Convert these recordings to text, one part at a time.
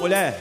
mulher,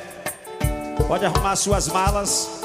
pode arrumar suas malas.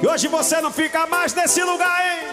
Que hoje você não fica mais nesse lugar, hein?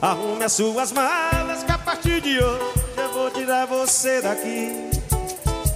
Arrume as suas malas que a partir de hoje eu vou tirar você daqui.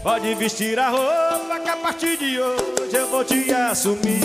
Pode vestir a roupa que a partir de hoje eu vou te assumir.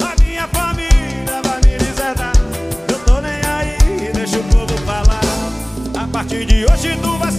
A minha família vai me deserdar. Eu tô nem aí, deixa o povo falar. A partir de hoje tu vai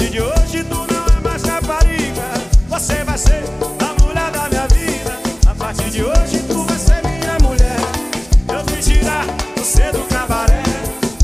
partir de hoje tu não é mais rapariga. Você vai ser a mulher da minha vida. A partir de hoje tu vai ser minha mulher. Eu vou tirar você do cabaré.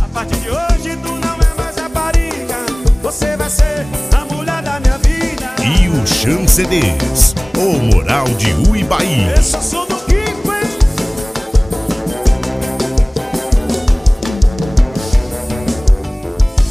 A partir de hoje tu não é mais rapariga. Você vai ser a mulher da minha vida. E o Chan CDs, o Moral de Uibaí. É o som do Kiko, hein?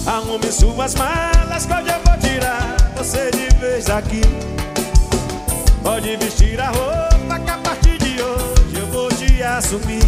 Arrume suas malas que hoje eu vou tirar você de vez daqui. Pode vestir a roupa que a partir de hoje eu vou te assumir.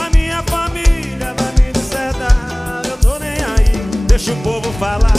A minha família vai me deserdar, eu tô nem aí. Deixa o povo falar.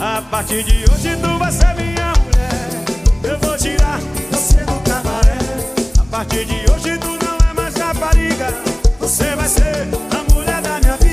A partir de hoje tu vai ser minha mulher. Eu vou tirar você do cabaré. A partir de hoje tu não é mais rapariga. Você vai ser a mulher da minha vida.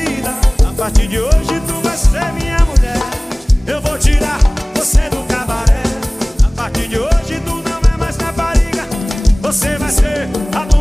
Partir de hoje tu vai ser minha mulher. Eu vou tirar você do cabaré. A partir de hoje tu não é mais rapariga. Você vai ser a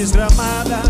Volta desgramada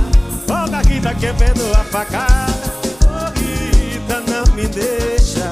Volta Rita que perdoa a facada. Oh Rita, não me deixa.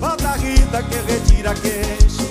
Volta Rita que retira a queixa.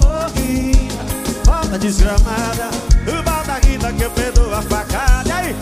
Oh Rita, volta desgramada. Volta Rita que perdoa a facada. E aí?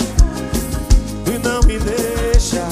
E não me deixa.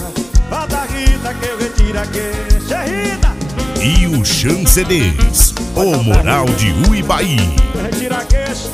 Volta Rita que eu retiro a queixa. Rita, E o Chan CDs, o Moral de Uibaí. retira a queixa.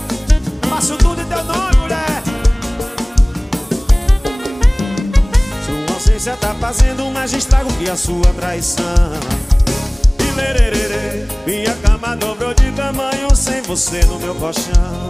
Faço tudo em teu nome, mulher Ausência tá fazendo mais estrago que a sua traição. E lererê, minha cama dobrou de tamanho sem você no meu colchão.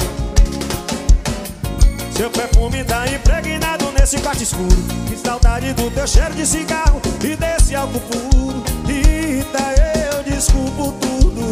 Seu perfume tá impregnado nesse quarto escuro. Que saudade do teu cheiro de cigarro E desse álcool puro. Rita, eu desculpo tudo.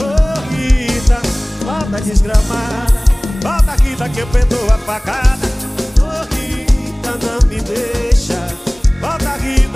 Oh Rita, volta desgramada Volta Rita que eu perdoo a facada. Oh Rita, não me deixa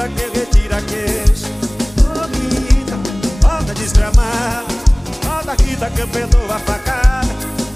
Rita que eu retiro a queixa Oh Rita, volta desgramada Volta Rita que eu perdoo a facada.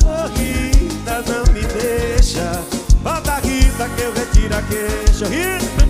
Oh Rita, não me deixa. Volta Rita que eu retiro a queixa Rita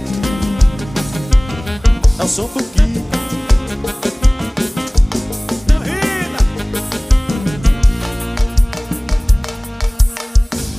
É o som do Rita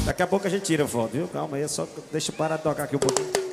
Daqui a pouco a gente tira a foto, viu? Calma aí, é só deixa eu parar de tocar aqui um pouquinho.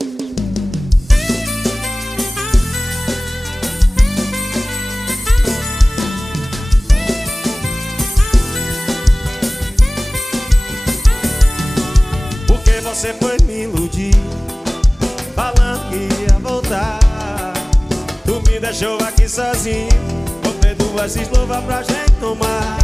Duas eslovas pra gente tomar.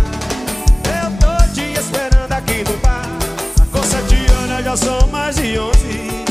Eu tô te esperando aqui no bar. Com sete horas já são mais de onze.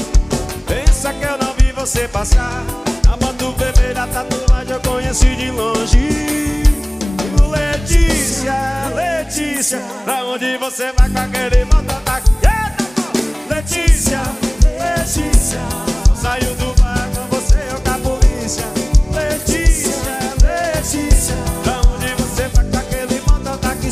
Pensa que eu não vi você passar. A moto vermelha, tatuagem eu conheci de longe. Letícia, Letícia Pra onde você vai com aquele mototáxi? Letícia, Letícia Saiu do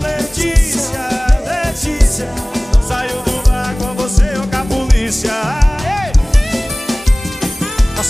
Letícia, Letícia, não saio do bar com você ou com a polícia.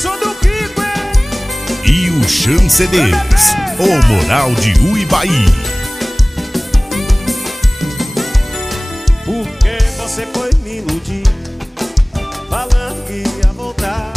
Eu do Pico, é? E o Chance CDs, o moral de Uibaí. Porque você foi me iludir, falando que ia voltar.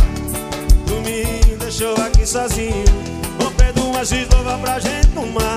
Tu me deixou aqui sozinho, comprei duas de nova pra gente tomar.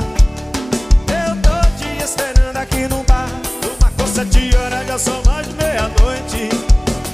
São mais meia-noite.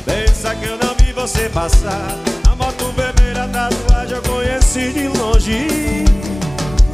Pensa que eu não vi você passar, a moto vermelha, tatuagem eu conheci de longe.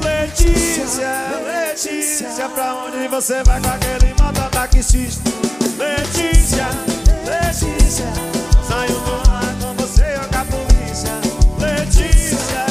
Letícia, Letícia, pra onde você vai com aquele mototaxista? Letícia, Letícia, saiu do ar com você ou com a polícia? Letícia,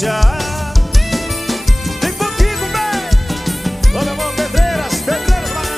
Tem pouquinho, bem! Olha, amor, pedreiras, pedreiras, mano!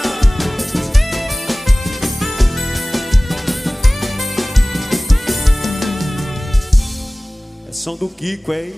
É som do Kiko, hein?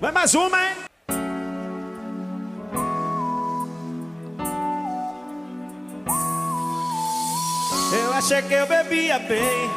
Vai mais uma, hein? Eu achei que eu bebia bem,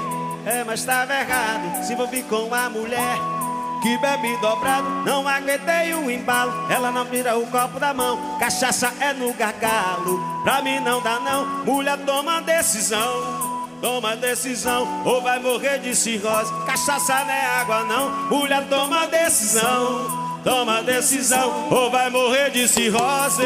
é, mas tava errado. Se envolvi com uma mulher que bebe dobrado, não aguentei o embalo. Ela não tira o copo da mão, cachaça é no gargalo. Pra mim não dá não, mulher toma decisão. Toma decisão, ou vai morrer de cirrose. Cachaça não é água, não. Mulher, toma decisão. Toma decisão, ou vai morrer de cirrose.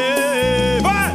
Vai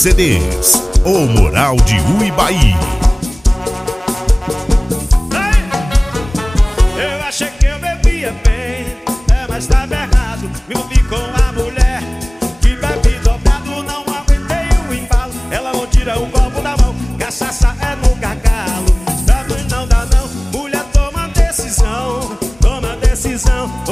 CDs, o moral de Uibaí.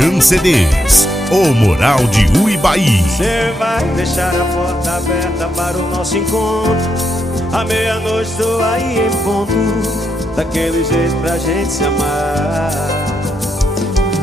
E o Chan CDs, o moral de Uibaí. Você vai deixar a porta aberta para o nosso encontro. À meia-noite estou aí em ponto. Daquele jeito pra gente se amar.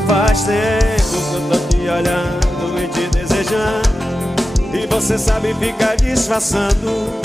Faz tempo que eu tô te olhando e te desejando. E você sabe ficar disfarçando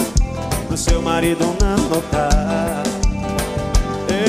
pro seu marido não notar.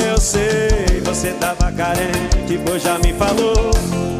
Eu sei, você tava carente, pois já me falou.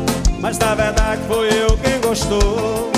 Mas na verdade foi eu quem gostou.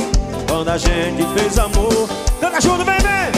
Quando a gente fez amor Canta junto, bebê!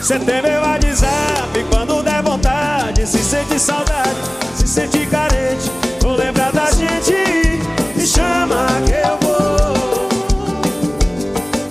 Você tem meu WhatsApp Quando der vontade Se sente saudade Se sente carente. Vou lembrar da gente Me chama que eu vou.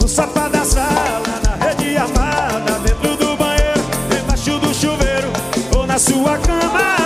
No sofá da sala Na rede armada Dentro do banheiro Debaixo do chuveiro Ou na sua cama.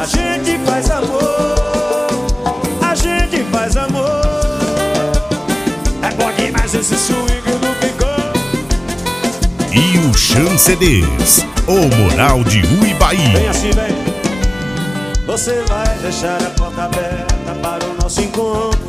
A gente faz amor faz amor. É bom demais esse swing do picô E o Chan CDs O Moral de Uibaí. Vem assim, vem. Você vai deixar a porta aberta para o nosso encontro.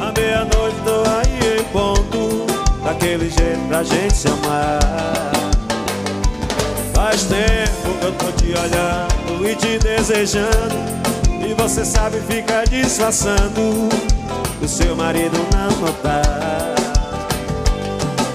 À meia-noite tô aí em ponto Daquele jeito pra gente se amar. Faz tempo que eu tô te olhando e te desejando você sabe ficar disfarçando. O seu marido não notar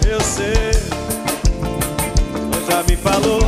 Eu sei, você já me falou.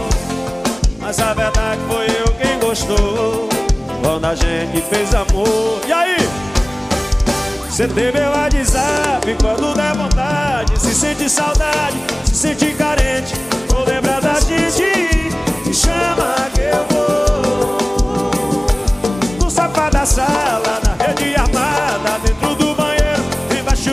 Mas a verdade foi eu quem gostou. Quando a gente fez amor. E aí? Você tem meu WhatsApp quando der vontade. Se sente saudade, se sente carente. Vou lembrar da gente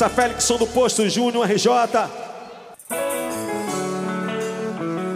Oh, Abraça Félix, som do Posto Júnior RJ.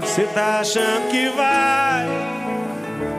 Você tá achando que vai,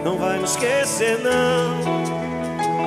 não vai me esquecer não.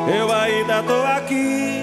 Eu ainda tô aqui,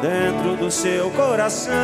dentro do seu coração.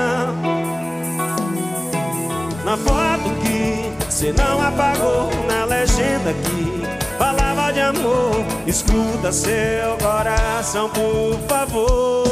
Na foto que você não apagou, na legenda aqui falava de amor. Escuta seu coração, por favor.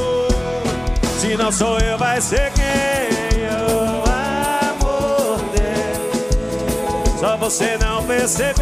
Se não sou eu, vai ser quem? O amor. Só você não percebeu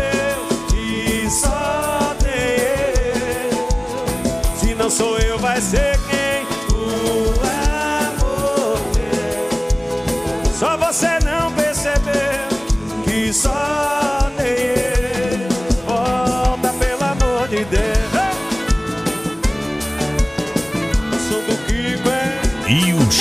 que só tem ele. Se não sou eu, vai ser quem?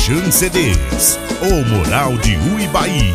Chan CDs O Moral de Uibaí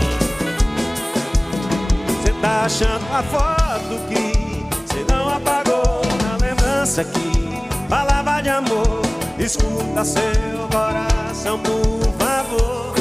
Cê tá achando a foto que cê não apagou na lembrança que falava de amor. Escuta seu coração, por favor.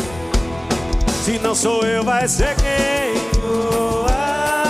Se não sou eu, vai ser quem? O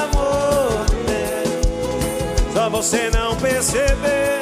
amor meu. Só você não percebeu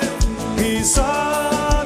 que só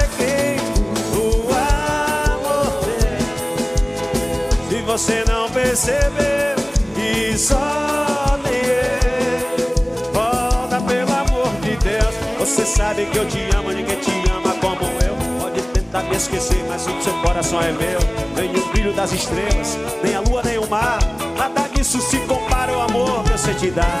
você não percebeu que só ele Volta pelo amor de Deus. Você sabe que eu te amo, ninguém te ama como eu. Pode tentar me esquecer, mas o seu coração é meu. Nem o brilho das estrelas, nem a lua, nem o mar Nada disso se compara ao amor que eu te dar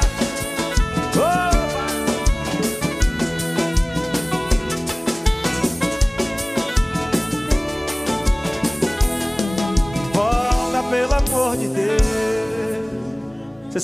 Oh!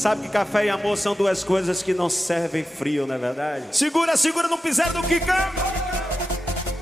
Sabe que café e amor são duas coisas que não servem frio, não é verdade? Segura, segura no piseiro do Kikão.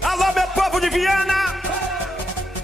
Alô, meu povo de Viana.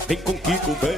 Vem com Kiko, vem.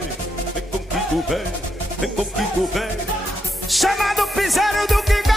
Vem com Kiko, vem. Vem com Kiko, vem. Chamado piseiro do Kikão.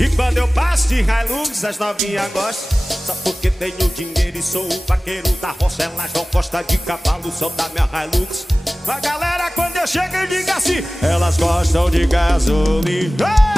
E quando eu passo de Hilux, as novinhas gostam. Só porque tenho dinheiro e sou o vaqueiro da roça. Elas não gostam de cavalo, só da minha Hilux. A galera, quando eu chego, eu digo assim: elas gostam de gasolina.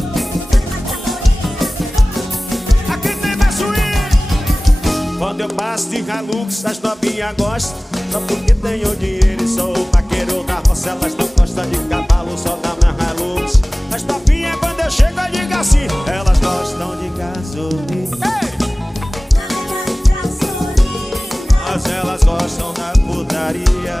Putaria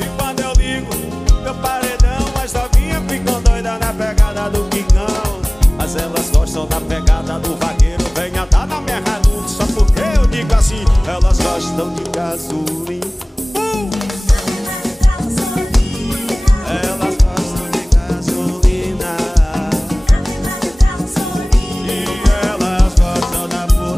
E quando eu ligo meu paredão As novinhas ficam doidas na pegada do quicão Mas elas gostam da pegada do vaqueiro Venha dar na minha Hilux Só porque eu digo assim Elas gostam de gasolina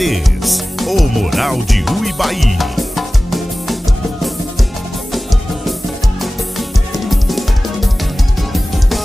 CDs, o Moral de Uibaí.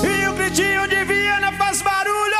E o gritinho de Viena faz barulho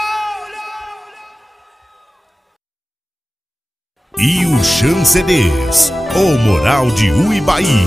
E o Chan CDs, o Moral de Uibaí.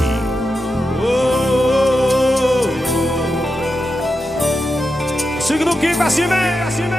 Siga no vem, assim vem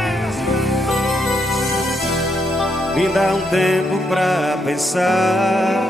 Me dá um tempo pra pensar.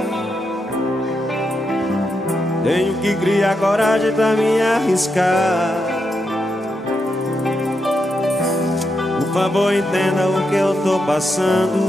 Tenho que criar coragem pra me arriscar. Por favor entenda o que eu tô passando.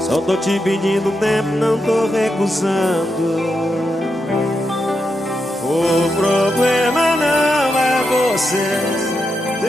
Só tô te pedindo tempo, não tô recusando. O problema não é você.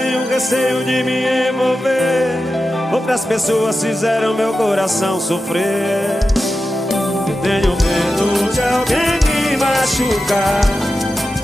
Tenho receio de me envolver. Outras pessoas fizeram meu coração sofrer. Eu tenho medo de alguém me machucar.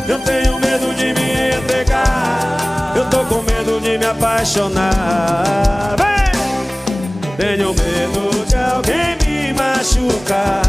Eu tenho medo de me entregar. Eu tô com medo de me apaixonar. Vem! Tenho medo de alguém me machucar.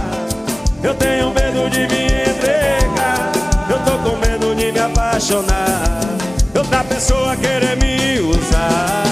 Eu tenho medo de me entregar. Eu tô com medo de me apaixonar. Outra pessoa querer me usar.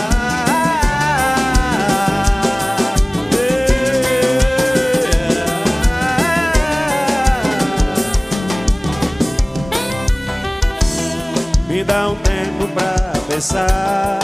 Me dá um tempo pra pensar.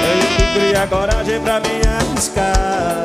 Tenho que criar coragem pra me arriscar.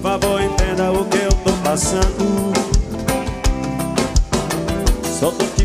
Por favor, entenda o que eu tô passando.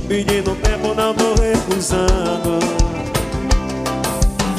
Pedindo tempo, não tô recusando.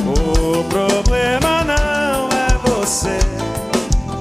O problema não é você.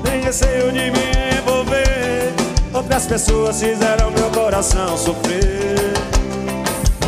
Tem receio de me envolver. Outras pessoas fizeram meu coração sofrer.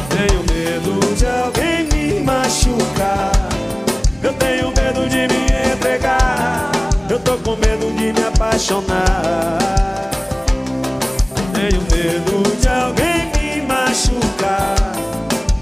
Tenho medo de alguém me machucar. Eu tenho medo de me entregar. Eu tô com medo de me apaixonar. Tenho medo de alguém machucar.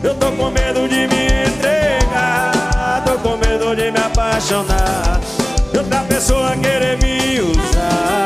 Eu tô com medo de me entregar. Tô com medo de me apaixonar. E outra pessoa querer me usar.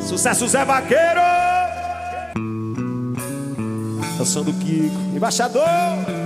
Sucesso Zé Vaqueiro! Canção do Kiko, embaixador!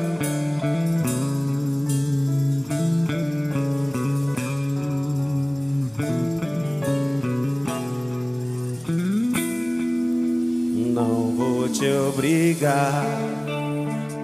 Obrigar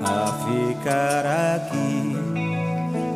a ficar aqui.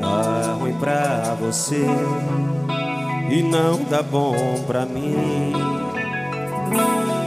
Tá ruim pra você e não tá bom pra mim.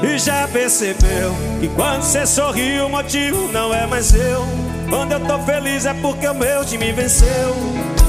E já percebeu que quando você sorri o motivo não é mais eu Quando eu tô feliz é porque o meu time venceu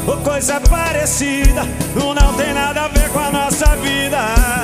Ou coisa parecida, não tem nada a ver com a nossa vida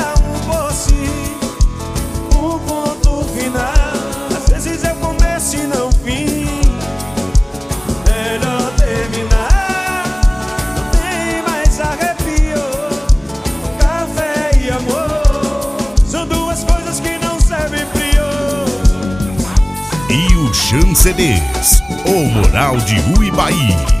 CDs, o Moral de Uibaí.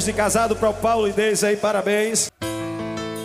Anos de casado para o Paulo e Deise aí, parabéns.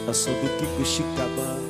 Eu sou do Kiko Chicabana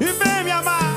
E vem me amar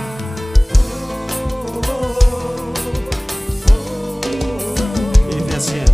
E vem assim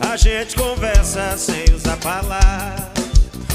A gente conversa sem usar palavras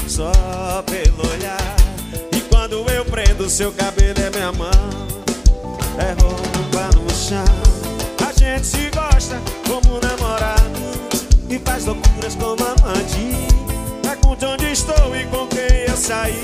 Só pelo olhar. E quando eu prendo seu cabelo é minha mão. É roupa no chão. A gente se gosta como namorados E faz loucuras como amante. Pergunta onde estou e com quem eu saí.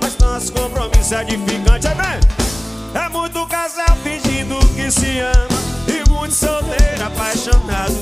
Mas nosso compromisso é edificante vem! É muito casal fingindo que se ama E muito solteiro apaixonado.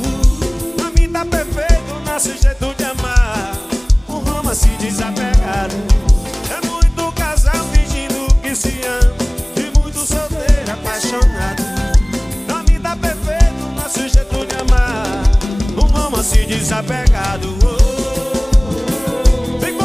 Pra mim tá perfeito nosso jeito de amar. Um romance desapegado. É muito casal fingindo que se ama desapegado oh. Vem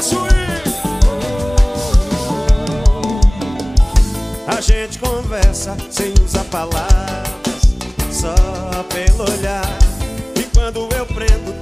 swing. A gente conversa sem usar palavras, só pelo olhar. E quando eu prendo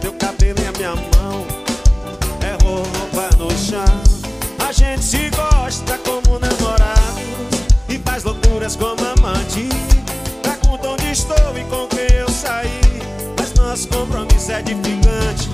edificante.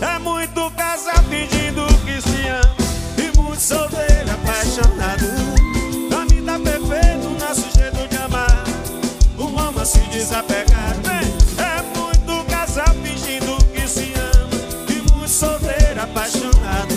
É muito casal fingindo que se ama. E muito solteiro apaixonado Pra mim tá perfeito o nosso jeito de amar. Um romance desapegado Vem! É muito casal fingindo que se ama. E muito solteiro apaixonado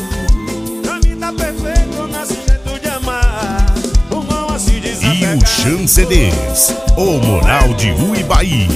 Pra mim tá perfeito o nosso jeito de amar. Um romance E desapegado o Chan CDs, o Moral de Uibaí.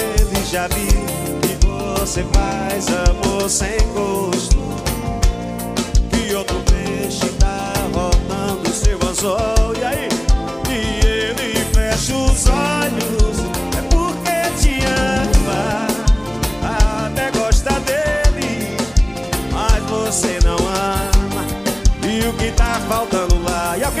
Faltando lá? E é o quê?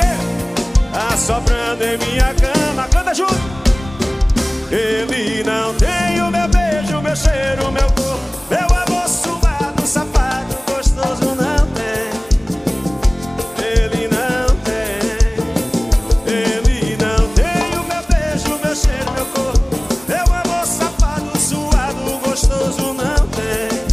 Tá sobrando em minha cama Canta junto! Ele não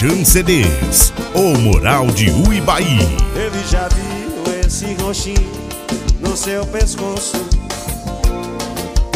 E o Chan CDs, o moral de Uibaí. Ele já viu esse roxinho no seu pescoço.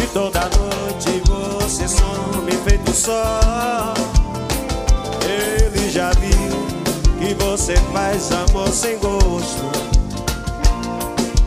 E toda noite você some feito só. Ele já viu que você faz amor sem gosto.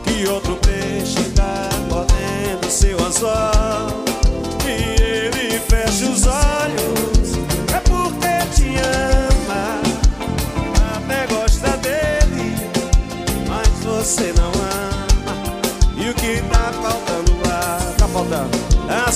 Que outro peixe tá mordendo seu anzol.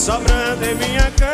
Sobrando em minha cama,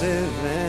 noite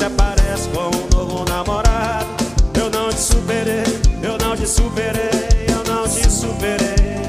se aparece com um novo namorado. Eu não te superei, eu não te superei, eu não te superei.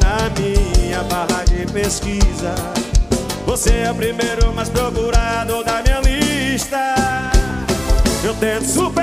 Na minha barra de pesquisa, você é o primeiro mais procurado da minha lista. Eu tento superar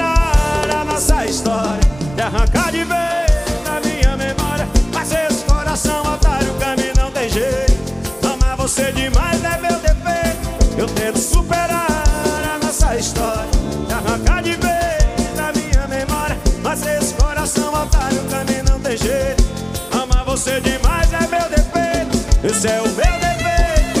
Esse é o meu defeito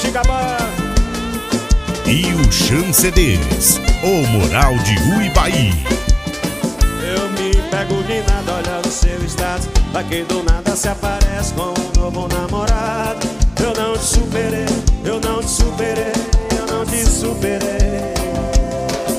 Chica Band E o Chan CDs, o moral de Uibaí. Eu me pego de nada olhando seu status Vai que do nada se aparece com um novo namorado. Eu não te superei, eu não te superei, eu não te superei.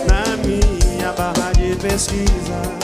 Na minha barra de pesquisa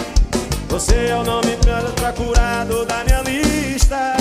Você é o nome procurado da minha lista.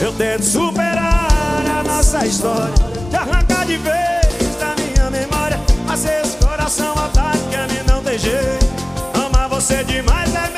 Eu tento superar a nossa história Te arrancar de vez da minha memória Mas esse coração otário que a mim não tem jeito. Amar você demais é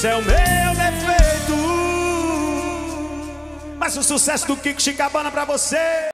Esse é o meu defeito. Mas o sucesso do Kiko Chicabana pra você.